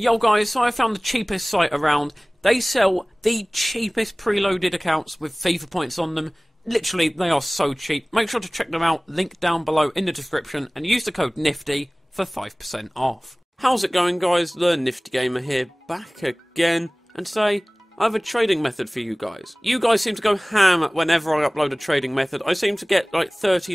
Yo guys, so I found the cheapest site around. They sell the cheapest preloaded accounts with FIFA points on them. Literally, they are so cheap. Make sure to check them out, link down below in the description, and use the code NIFTY for 5% off. How's it going guys? The Nifty Gamer here, back again, and today I have a trading method for you guys. You guys seem to go ham whenever I upload a trading method. I seem to get like 30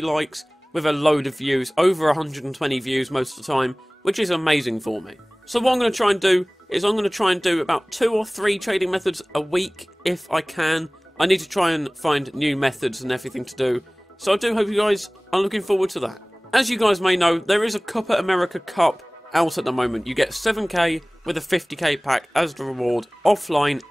likes with a load of views, over 120 views most of the time, which is amazing for me. So what I'm going to try and do is I'm going to try and do about two or three trading methods a week if I can. I need to try and find new methods and everything to do. So I do hope you guys are looking forward to that. As you guys may know, there is a Copa America Cup out at the moment. You get 7k with a 50k pack as the reward, offline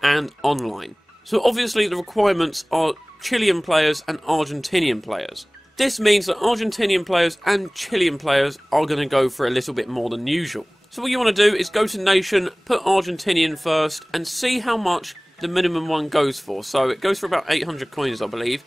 and online. So obviously the requirements are Chilean players and Argentinian players. This means that Argentinian players and Chilean players are going to go for a little bit more than usual. So what you want to do is go to Nation, put Argentinian first, and see how much the minimum one goes for. So it goes for about 800 coins, I believe.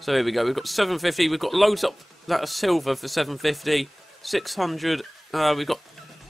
So here we go. We've got 750. We've got loads up that are silver for 750. 600. Uh, we've got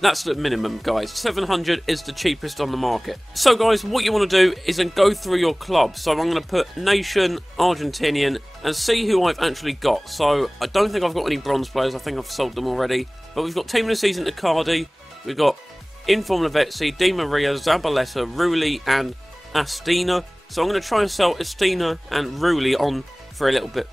that's the minimum, guys. 700 is the cheapest on the market. So, guys, what you want to do is then go through your club. So, I'm going to put Nation, Argentinian, and see who I've actually got. So, I don't think I've got any bronze players. I think I've sold them already. But we've got Team of the Season Icardi. We've got Inform Lavezzi, Di Maria, Zabaleta, Rulli, and Astina. So, I'm going to try and sell Astina and Rulli on for a little bit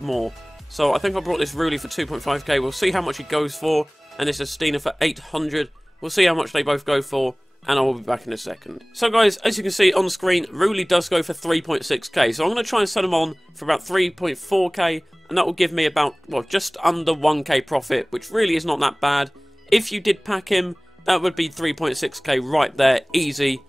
more. So, I think I brought this Rulli for 2.5k. We'll see how much it goes for. And this Astina for 800. We'll see how much they both go for, and I will be back in a second. So guys, as you can see on screen, Rulli does go for 3.6k, so I'm going to try and sell them on for about 3.4k, and that will give me about, well, just under 1k profit, which really is not that bad. If you did pack him, that would be 3.6k right there, easy,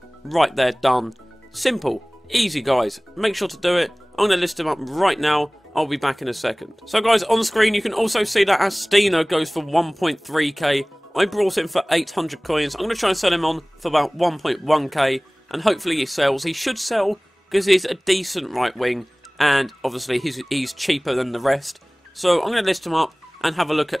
right there, done. Simple, easy guys, make sure to do it. I'm going to list them up right now, I'll be back in a second. So guys, on screen you can also see that Astina goes for 1.3k. I brought him for 800 coins. I'm going to try and sell him on for about 1.1k. And hopefully he sells. He should sell because he's a decent right wing. And obviously he's, he's cheaper than the rest. So I'm going to list him up and have a look at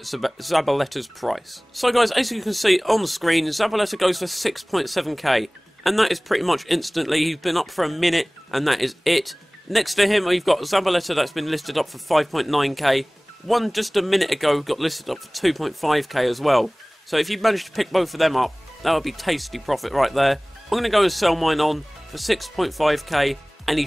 Zabaleta's price. So guys, as you can see on screen, Zabaleta goes for 6.7k. And that is pretty much instantly. He's been up for a minute and that is it. Next to him, we've got Zabaleta that's been listed up for 5.9k. One just a minute ago got listed up for 2.5k as well. So if you manage to pick both of them up, that would be tasty profit right there. I'm going to go and sell mine on for 6.5k and he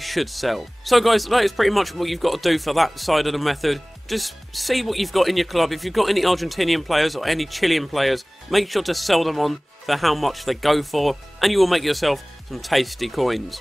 should sell. So guys, that is pretty much what you've got to do for that side of the method. Just see what you've got in your club. If you've got any Argentinian players or any Chilean players, make sure to sell them on for how much they go for and you will make yourself some tasty coins.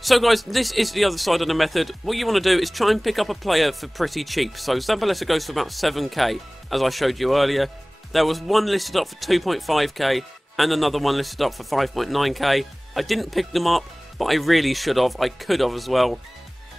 So guys, this is the other side of the method. What you want to do is try and pick up a player for pretty cheap. So Zabaleta goes for about 7k, as I showed you earlier. There was one listed up for 2.5k and another one listed up for 5.9k. I didn't pick them up, but I really should have. I could have as well.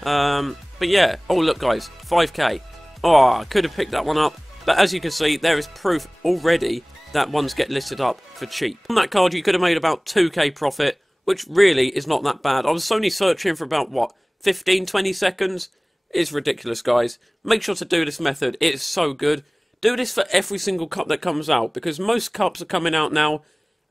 Um, but yeah, oh look guys, 5k. Oh, I could have picked that one up. But as you can see, there is proof already that ones get listed up for cheap. On that card, you could have made about 2k profit, which really is not that bad. I was only searching for about, what, 15, 20 seconds? It's ridiculous, guys. Make sure to do this method. It is so good do this for every single cup that comes out because most cups are coming out now.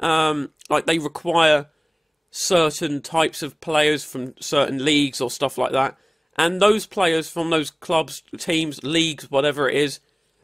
Um, like they require certain types of players from certain leagues or stuff like that, and those players from those clubs, teams, leagues, whatever it is,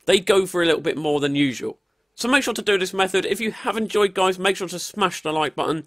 they go for a little bit more than usual. So make sure to do this method. If you have enjoyed, guys, make sure to smash the like button,